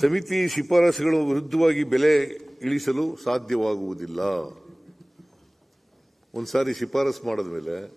ಸಮಿತಿ ಶಿಫಾರಸುಗಳು ವಿರುದ್ಧವಾಗಿ ಬೆಲೆ ಇಳಿಸಲು ಸಾಧ್ಯವಾಗುವುದಿಲ್ಲ. ಒಂದ್ಸಾರಿ ಶಿಫಾರಸು ಮಾಡಿದ ಮೇಲೆ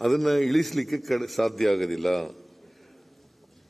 ಅದನ್ನು ಇಳಿಸಲಿಕ್ಕೆ ಕಡೆ, ಸಾಧ್ಯ ಆಗೋದಿಲ್ಲ.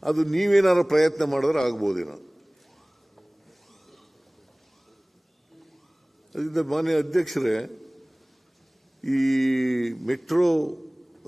ಅದು ನೀವೇನಾದ್ರು ಪ್ರಯತ್ನ ಮಾಡಿದ್ರೆ ಆಗ್ಬೋದೇನೋ. ಅದರಿಂದ ಮಾನ್ಯ ಅಧ್ಯಕ್ಷರೇ, ಈ ಮೆಟ್ರೋ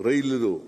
ರೈಲು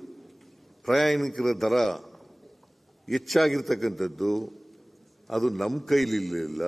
ಪ್ರಯಾಣಿಕರ ದರ ಹೆಚ್ಚಾಗಿರ್ತಕ್ಕಂಥದ್ದು, ಅದು ನಮ್ಮ ಕೈಲಿಲ್ಲ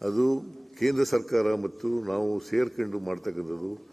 ಅದು ಕೇಂದ್ರ ಸರ್ಕಾರ ಮತ್ತು ನಾವು ಸೇರ್ಕೊಂಡು ಮಾಡ್ತಕ್ಕಂಥದ್ದು.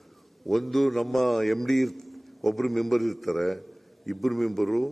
ಒಂದು ನಮ್ಮ ಎಂ ಡಿ ಒಬ್ಬರು ಮೆಂಬರ್ ಇರ್ತಾರೆ, ಇಬ್ಬರು ಮೆಂಬರು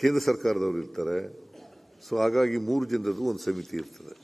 ಕೇಂದ್ರ ಸರ್ಕಾರದವರು ಇರ್ತಾರೆ. ಸೊ, ಹಾಗಾಗಿ ಮೂರು ಜನರದ್ದು ಒಂದು ಸಮಿತಿ ಇರ್ತದೆ.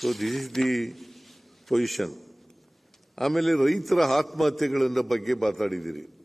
So this is the position ಆಮೇಲೆ ರೈತರ ಆತ್ಮಹತ್ಯೆಗಳ ಬಗ್ಗೆ ಮಾತಾಡಿದ್ದೀರಿ.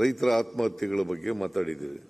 ರೈತರ ಆತ್ಮಹತ್ಯೆಗಳ ಬಗ್ಗೆ ಮಾತಾಡಿದ್ದೀವಿ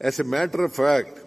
as a matter of fact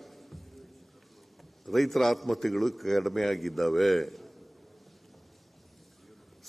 ರೈತರ ಆತ್ಮಹತ್ಯೆಗಳು ಕಡಿಮೆ ಆಗಿದ್ದಾವೆ.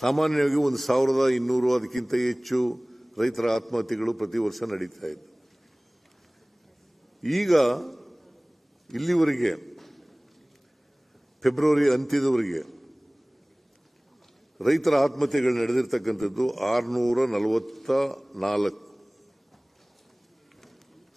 ಸಾಮಾನ್ಯವಾಗಿ ಒಂದು ಸಾವಿರದ ಇನ್ನೂರು ಅದಕ್ಕಿಂತ ಹೆಚ್ಚು ರೈತರ ಆತ್ಮಹತ್ಯೆಗಳು ಪ್ರತಿ ವರ್ಷ ನಡೀತಾ ಇತ್ತು ಈಗ ಇಲ್ಲಿವರೆಗೆ ಫೆಬ್ರವರಿ ಅಂತ್ಯದವರೆಗೆ ರೈತರ ಆತ್ಮಹತ್ಯೆಗಳು ನಡೆದಿರ್ತಕ್ಕಂಥದ್ದು ಆರುನೂರ ನಲವತ್ತ ನಾಲ್ಕು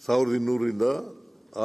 ಸಾವಿರದ ಇನ್ನೂರರಿಂದ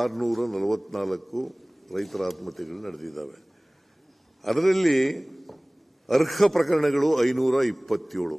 ಆರುನೂರ ನಲವತ್ನಾಲ್ಕು ರೈತರ ಆತ್ಮಹತ್ಯೆಗಳು ನಡೆದಿದ್ದಾವೆ. ಅದರಲ್ಲಿ ಅರ್ಹ ಪ್ರಕರಣಗಳು ಐನೂರ ಇಪ್ಪತ್ತೇಳು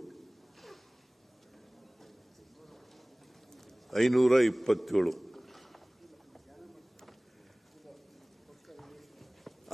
ಐನೂರ ಇಪ್ಪತ್ತೇಳು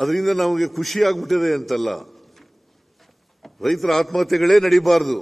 ಅದರಿಂದ ನಮಗೆ ಖುಷಿ ಆಗ್ಬಿಟ್ಟಿದೆ ಅಂತಲ್ಲ. ರೈತರ ಆತ್ಮಹತ್ಯೆಗಳೇ ನಡೀಬಾರದು.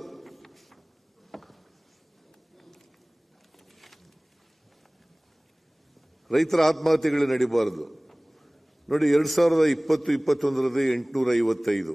ರೈತರ ಆತ್ಮಹತ್ಯೆಗಳೇ ನಡೀಬಾರದು. ನೋಡಿ, ಎರಡ್ ಸಾವಿರದ ಇಪ್ಪತ್ತು, ಇಪ್ಪತ್ತೊಂದರಲ್ಲಿ ಎಂಟುನೂರ ಐವತ್ತೈದು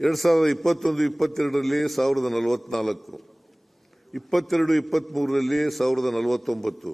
ಎರಡ್ ಸಾವಿರದ ಇಪ್ಪತ್ತೊಂದು, ಇಪ್ಪತ್ತೆರಡರಲ್ಲಿ ಸಾವಿರದ ನಲವತ್ನಾಲ್ಕು. ಇಪ್ಪತ್ತೆರಡು ಇಪ್ಪತ್ಮೂರರಲ್ಲಿ ಸಾವಿರದ ನಲವತ್ತೊಂಬತ್ತು.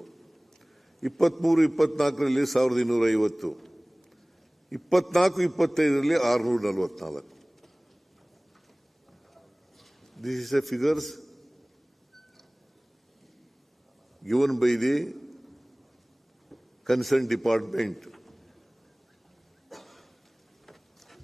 ಇಪ್ಪತ್ತ್ಮೂರು ಇಪ್ಪತ್ನಾಲ್ಕರಲ್ಲಿ ಸಾವಿರದ ಇನ್ನೂರ ಐವತ್ತು ಇಪ್ಪತ್ನಾಲ್ಕು ಇಪ್ಪತ್ತೈದರಲ್ಲಿ ಆರುನೂರ ನಲವತ್ನಾಲ್ಕು. This is a figures given by the concern department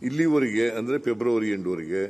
ಇಲ್ಲಿವರೆಗೆ, ಅಂದರೆ ಫೆಬ್ರವರಿ ಎಂಡ್ವರೆಗೆ,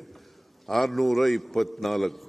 ಆರುನೂರ ಇಪ್ಪತ್ನಾಲ್ಕು.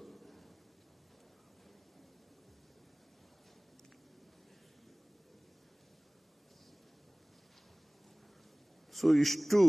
ಸೊ ಇಷ್ಟು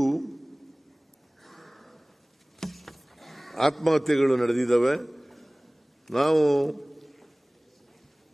ಆತ್ಮಹತ್ಯೆಗಳು ನಡೆದಿದ್ದಾವೆ. ನಾವು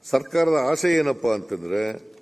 ಸರ್ಕಾರದ ಆಶೆ ಏನಪ್ಪ ಅಂತಂದರೆ,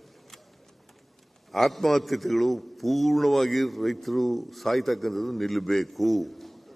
ಆತ್ಮಹತ್ಯೆಗಳು ಪೂರ್ಣವಾಗಿ ರೈತರು ಸಾಯ್ತಕ್ಕಂಥದ್ದು ನಿಲ್ಲಬೇಕು.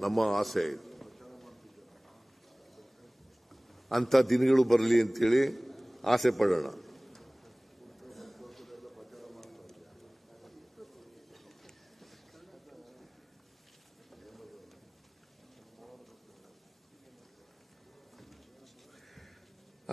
ನಮ್ಮ ಆಸೆ ಅಂತ ದಿನಗಳು ಬರಲಿ ಅಂತೇಳಿ ಆಸೆ ಪಡೋಣ.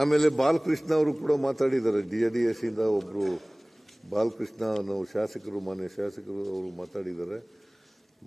ಆಮೇಲೆ ಬಾಲಕೃಷ್ಣ ಅವರು ಕೂಡ ಮಾತಾಡಿದ್ದಾರೆ. ಡಿ ಡಿ ಎಸ್ ಇಂದ ಒಬ್ರು ಬಾಲಕೃಷ್ಣ ಅನ್ನೋ ಶಾಸಕರು, ಮಾನ್ಯ ಶಾಸಕರು ಅವರು ಮಾತಾಡಿದ್ದಾರೆ.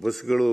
ಬಸ್ಗಳು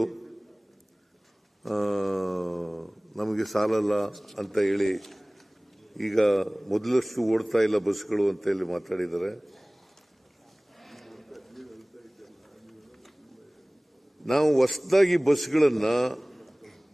ನಮಗೆ ಸಾಲಲ್ಲ ಅಂತ ಹೇಳಿ ಈಗ ಮೊದಲಷ್ಟು ಓಡ್ತಾ ಇಲ್ಲ ಬಸ್ಗಳು ಅಂತ ಹೇಳಿ ಮಾತಾಡಿದ್ದಾರೆ. ನಾವು ಹೊಸದಾಗಿ ಬಸ್ಗಳನ್ನು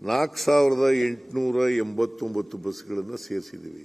ನಾಲ್ಕು ಸಾವಿರದ ಎಂಟುನೂರ ಎಂಬತ್ತೊಂಬತ್ತು ಬಸ್ಗಳನ್ನು ಸೇರಿಸಿದ್ದೀವಿ.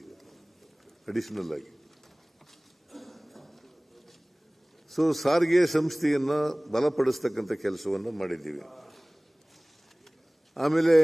ಅಡಿಷನಲ್ ಆಗಿ. ಸೊ ಸಾರಿಗೆ ಸಂಸ್ಥೆಯನ್ನು ಬಲಪಡಿಸ್ತಕ್ಕಂಥ ಕೆಲಸವನ್ನು ಮಾಡಿದ್ದೀವಿ. ಆಮೇಲೆ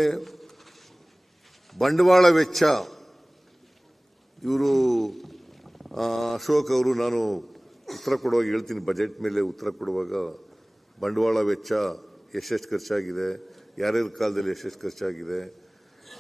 ಬಂಡವಾಳ ವೆಚ್ಚ, ಇವರು ಅಶೋಕ್ ಅವರು ನಾನು ಉತ್ತರ ಕೊಡುವಾಗ ಹೇಳ್ತೀನಿ, ಬಜೆಟ್ ಮೇಲೆ ಉತ್ತರ ಕೊಡುವಾಗ ಬಂಡವಾಳ ವೆಚ್ಚ ಎಷ್ಟೆಷ್ಟು ಖರ್ಚಾಗಿದೆ, ಯಾರ್ಯಾರ ಕಾಲದಲ್ಲಿ ಎಷ್ಟೆಷ್ಟು ಖರ್ಚಾಗಿದೆ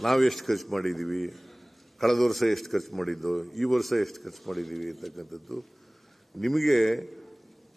ನಾವು ಎಷ್ಟು ಖರ್ಚು ಮಾಡಿದ್ದೀವಿ ಕಳೆದ ವರ್ಷ ಎಷ್ಟು ಖರ್ಚು ಮಾಡಿದ್ದು, ಈ ವರ್ಷ ಎಷ್ಟು ಖರ್ಚು ಮಾಡಿದ್ದೀವಿ ಅಂತಕ್ಕಂಥದ್ದು, ನಿಮಗೆ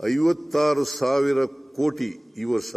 ಐವತ್ತಾರು ಸಾವಿರ ಕೋಟಿ ಈ ವರ್ಷ.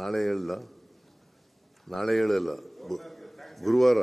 ನಾಳೆ ಹೇಳಲ್ಲ. ನಾಳೆ ಹೇಳಲ್ಲ. ಗುರುವಾರ.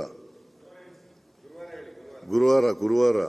ಗುರುವಾರ ಗುರುವಾರ.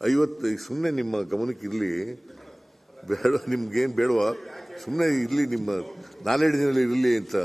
ಐವತ್ತು ಸುಮ್ಮನೆ ನಿಮ್ಮ ಗಮನಕ್ಕೆ ಇರಲಿ. ಬೇಡ, ನಿಮ್ಗೇನು ಬೇಡವಾ? ಸುಮ್ಮನೆ ಇರಲಿ ನಿಮ್ಮ, ನಾಲೆಡ್ಜಿನಲ್ಲಿ ಇರಲಿ ಅಂತ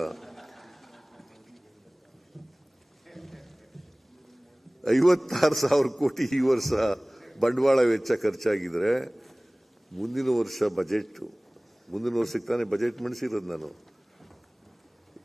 ಐವತ್ತಾರು ಸಾವಿರ ಕೋಟಿ ಈ ವರ್ಷ ಬಂಡವಾಳ ವೆಚ್ಚ ಖರ್ಚಾಗಿದ್ರೆ ಮುಂದಿನ ವರ್ಷ ಬಜೆಟ್ ಮುಂದಿನ ವರ್ಷಕ್ಕೆ ತಾನೇ ಬಜೆಟ್ ಮಂಡಿಸಿರೋದು ನಾನು.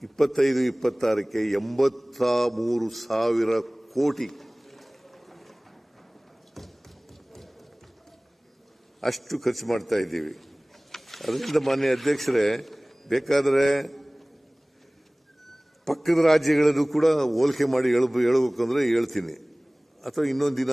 ಇಪ್ಪತ್ತೈದು, ಇಪ್ಪತ್ತಾರಕ್ಕೆ ಎಂಬತ್ತ ಮೂರು ಸಾವಿರ ಕೋಟಿ. ಅಷ್ಟು ಖರ್ಚು ಮಾಡ್ತಾ ಇದ್ದೀವಿ. ಅದರಿಂದ ಮಾನ್ಯ ಅಧ್ಯಕ್ಷರೇ, ಬೇಕಾದರೆ ಪಕ್ಕದ ರಾಜ್ಯಗಳಲ್ಲೂ ಕೂಡ ಹೋಲಿಕೆ ಮಾಡಿ ಹೇಳಬೇಕಂದ್ರೆ ಹೇಳ್ಬೇಕಂದ್ರೆ ಹೇಳ್ತೀನಿ. ಅಥವಾ ಇನ್ನೊಂದು ದಿನ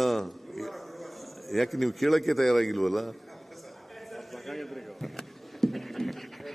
ಯಾಕೆ ನೀವು ಕೇಳಕ್ಕೆ ತಯಾರಾಗಿಲ್ವಲ್ಲ?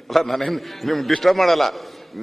ಅಲ್ಲ ನಾನೇನು ನಿಮ್ಗೆ ಡಿಸ್ಟರ್ಬ್ ಮಾಡಲ್ಲ.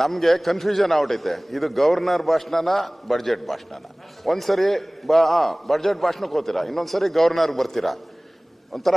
ನಮಗೆ ಕನ್ಫ್ಯೂಷನ್ ಆಗ್ಬಿಟ್ಟೈತೆ ಇದು ಗವರ್ನರ್ ಭಾಷಣನ ಬಡ್ಜೆಟ್ ಭಾಷಣನ. ಒಂದ್ಸರಿ ಬಾ ಬಡ್ಜೆಟ್ ಭಾಷಣಕ್ಕೆ ಹೋಗ್ತೀರಾ? ಇನ್ನೊಂದ್ಸರಿ ಗವರ್ನರ್ ಬರ್ತೀರಾ? ಒಂಥರ.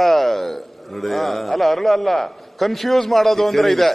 ಅಲ್ಲ ಅರಳ ಅಲ್ಲ. ಕನ್ಫ್ಯೂಸ್ ಮಾಡೋದು ಅಂದ್ರೆ ಇದೆ.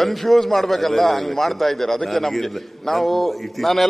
ಕನ್ಫ್ಯೂಸ್ ಮಾಡ್ಬೇಕಲ್ಲ ಹಂಗೆ ಮಾಡ್ತಾ ಇದ್ದೀರಾ? ಅದಕ್ಕೆ ನಮ್ಗೆ ನಾವು ನಾನೆಲ್ಲ